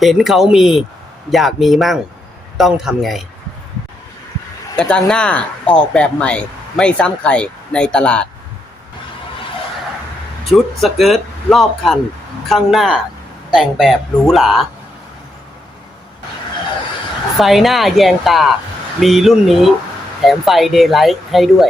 เห็นเขามีอยากมีมั่ง ต้องทำไง กระจังหน้าออกแบบใหม่ ไม่ซ้ำใครในตลาด ชุดสเกิร์ตรอบคัน ข้างหน้าแต่งแบบหรูหราไฟหน้าแยงตา มีรุ่นนี้ แถมไฟเดย์ไลท์ให้ด้วย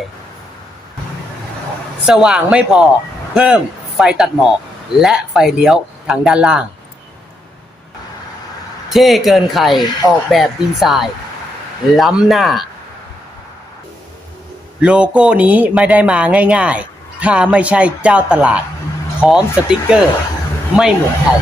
สว่างไม่พอ เพิ่มไฟตัดหมอก และไฟเลี้ยวทางด้านล่าง เท่เกินใครออกแบบดีไซน์ ล้ำหน้า โลโก้นี้ไม่ได้มาง่ายๆ ถ้าไม่ใช่เจ้าตลาดพร้อมสติกเกอร์ ไม่เหมือนใคร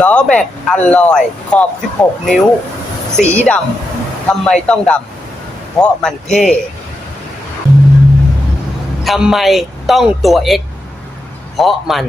ล้อแม็กอัลลอย ขอบ 16 นิ้ว สีดำทำไมต้องดำเพราะมันเท่ทำไมต้องตัว X เพราะมัน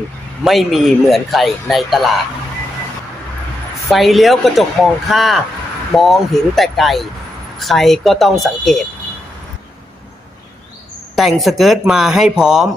ไม่มีเหมือนใครในตลาด ไฟเลี้ยวกระจกมองข้างมองเห็นแต่ไกลใครก็ต้องสังเกต แต่งสเกิร์ตมาให้พร้อม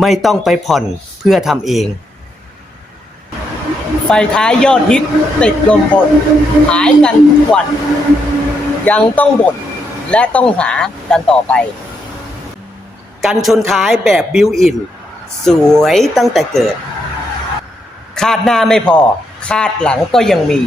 ไม่ต้องไปผ่อนเพื่อทำเอง ไฟท้ายยอดฮิตติดลมบนหายกันทุกวัน ยังต้องบ่นและต้องหากันต่อไป กันชนท้ายแบบบิวอิน สวยตั้งแต่เกิด คาดหน้าไม่พอ คาดหลังก็ยังมี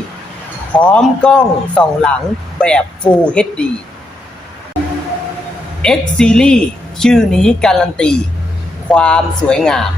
พร้อมกล้องส่องหลังแบบ Full HD X Series ชื่อนี้การันตี ความสวยงาม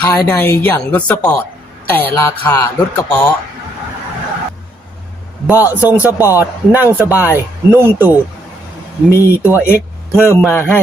ภายในอย่างรถสปอร์ต แต่ราคารถกระป๋อเบาะทรงสปอร์ตนั่งสบายนุ่มตูด มีตัว X เพิ่มมาให้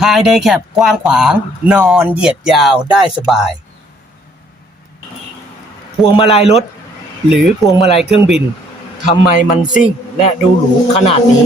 ภายในแคบกว้างขวาง นอนเหยียดยาวได้สบาย พวงมาลัยรถ หรือพวงมาลัยเครื่องบินทำไมมันซิ่งและดูหรูขนาดนี้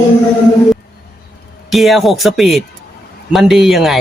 เกียร์ 6 สปีด มันดียังไง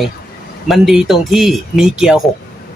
มันดีตรงที่มีเกียร์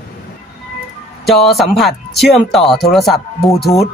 6 จอสัมผัสเชื่อมต่อโทรศัพท์บลูทูธ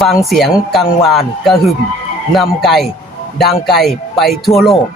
ฟังเสียงกังวานกระหึ่มนำไกล ดังไกลไปทั่วโลก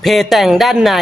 เพแต่งด้านใน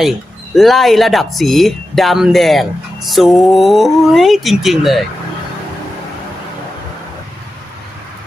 ไล่ระดับสีดำแดง สวยจริงๆเลย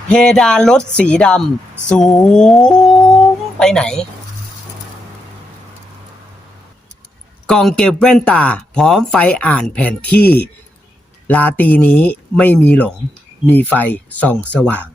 เพดานรถสีดำสูงไปไหน กล่องเก็บแว่นตาพร้อมไฟอ่านแผนที่ ลาตีนี้ไม่มีหลง มีไฟส่องสว่าง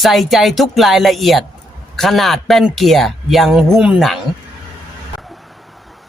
ใส่ใจทุกรายละเอียด ขนาดแป้นเกียร์ยังหุ้มหนัง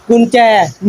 กุญแจ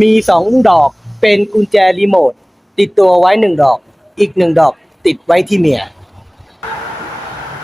มีสองดอก เป็นกุญแจรีโมทติดตัวไว้หนึ่งดอก อีกหนึ่งดอกติดไว้ที่เมีย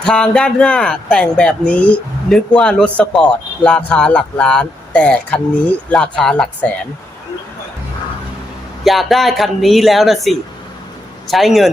ทางด้านหน้าแต่งแบบนี้นึกว่ารถสปอร์ต ราคาหลักล้าน แต่คันนี้ราคาหลักแสน อยากได้คันนี้แล้วนะสิ ใช้เงิน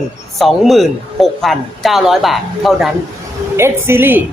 26,900 บาทเท่านั้น X Series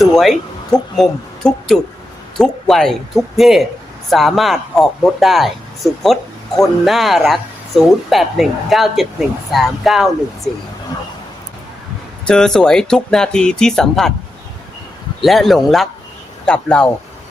สวย ทุกมุม ทุกจุด ทุกวัย ทุกเพศ สามารถออกรถได้ สุพจน์คนน่ารัก 0819713914 เธอสวยทุกนาทีที่สัมผัส และหลงรักกับเรา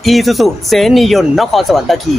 อีสุสุเซนิยนนครสวรรค์ตะคี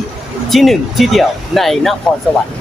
ที่หนึ่งที่เดียวในนครสวรรค์